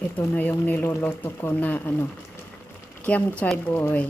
Ito na yung niloloto ko na ano. Kiam chai boy.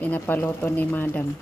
Pinapaloto ni madam.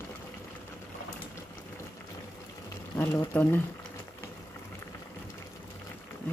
Naluto na.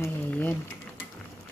Ay, yan.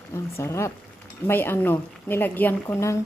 Ang sarap. May ano, nilagyan ko ng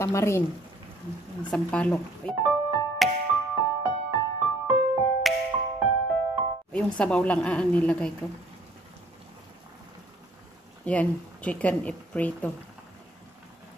tamarin. Sampalok. Yung sabaw lang aan nilagay ko. Yan, chicken iprito.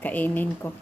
Kainin ko.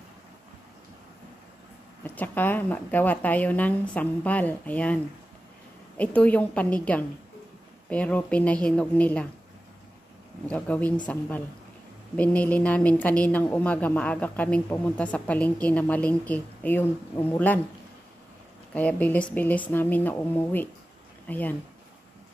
At saka, magawa tayo ng sambal. Ayan. Ito yung panigang. Pero pinahinog nila. Gagawing sambal. Binili namin kaninang umaga. Maaga kaming pumunta sa palengke na malingki. Ayun, umulan. Kaya bilis-bilis namin na umuwi. Ayan.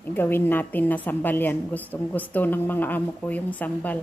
Gawin natin na sambal yan. Gustong gusto ng mga amo ko yung sambal.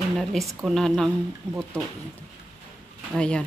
Inalis ko na ng buto. Ayan.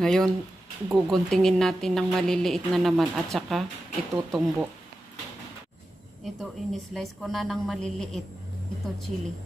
Ngayon, guguntingin natin ng maliliit na naman at saka itutumbo. Ito, inislice ko na ng maliliit. Ito, chili.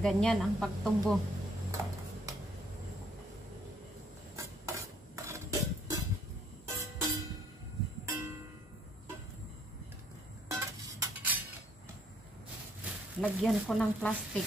Ganyan ang pagtumbo. Lagyan ko ng plastic.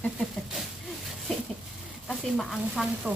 Kasi maanghang to.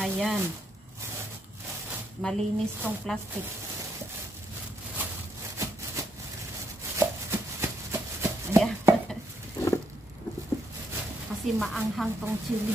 Ayan. Malinis tong plastic. Ayan. Kasi maanghang tong chili.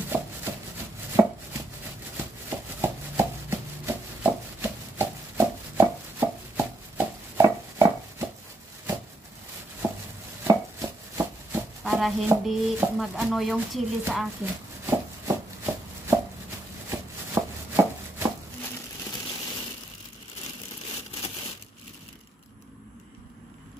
Para hindi mag-ano yung chili sa akin.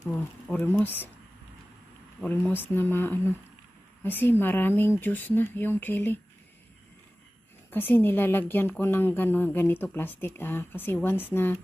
Oh, almost. Almost na maano. Kasi maraming juice na yung chili. Kasi nilalagyan ko ng gano, ganito plastic. Ah, kasi once na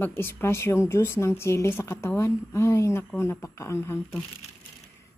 mag-splash yung juice ng chili sa katawan, ay nako, napakaanghang to.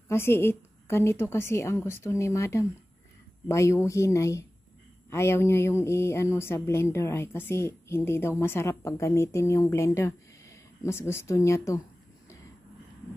Kasi it, ganito kasi ang gusto ni madam. Bayuhin ay. Ayaw niya yung i-ano sa blender ay kasi hindi daw masarap pag gamitin yung blender. Mas gusto niya to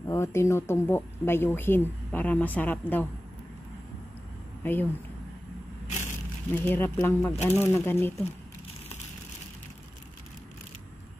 o tinutumbo bayuhin para masarap daw ayun mahirap lang mag ano na ganito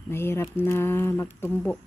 mahirap na magtumbo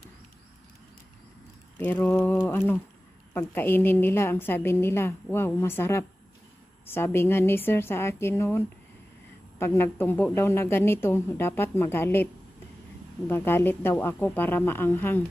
pero ano pagkainin nila ang sabi nila wow masarap sabi nga ni sir sa akin noon pag nagtumbo daw na ganito dapat magalit magalit daw ako para maanghang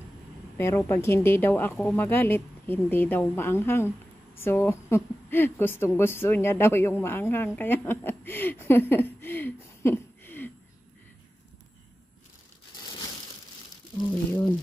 pero pag hindi daw ako magalit, hindi daw maanghang. So, gustong gusto niya daw yung maanghang. Kaya, oh yun.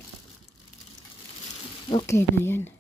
Okay na yan.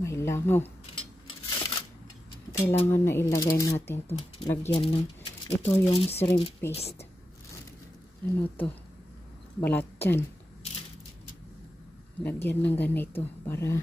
May langaw. Kailangan na ilagay natin to. Lagyan ng, ito yung shrimp paste. Ano to? Balat yan lagyan ng ganito para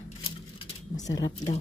masarap daw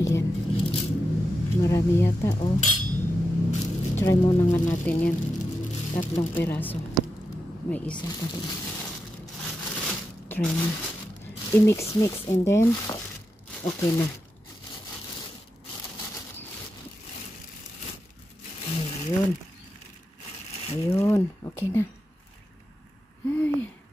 ayan marami yata oh try muna nga natin yan tatlong peraso may isa pa din try na i-mix mix and then okay na ayun ayun okay na ay.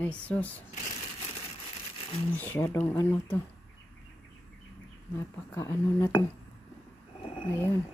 Ay, sus. Masyadong ano to. Napaka ano na to. Ayun.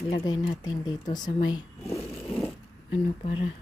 Ilagay natin dito sa may ano para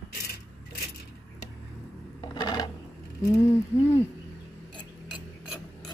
mm -hmm.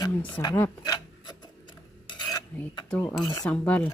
ang sarap. Ito ang sambal.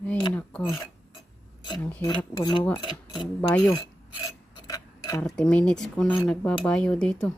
Ay nako. Ang hirap gumawa nagbayo 30 minutes ko na nagbabayo dito.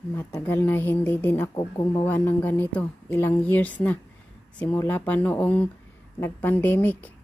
Matagal na hindi din ako gumawa ng ganito. Ilang years na. Simula pa noong nag-pandemic.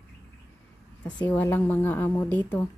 Kasi walang mga amo dito.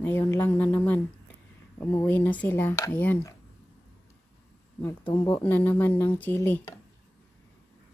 Ngayon lang na naman. Umuwi na sila. Ayan. Magtumbo na naman ng chili.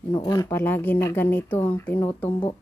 Noon palagi na ganito ang tinutumbo.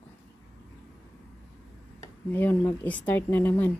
Ngayon mag-start na naman.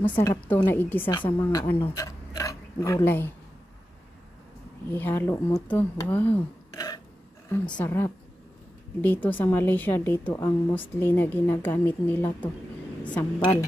Masarap to na igisa sa mga ano gulay. Ihalo mo to. Wow. Ang sarap. Dito sa Malaysia, dito ang mostly na ginagamit nila to. Sambal.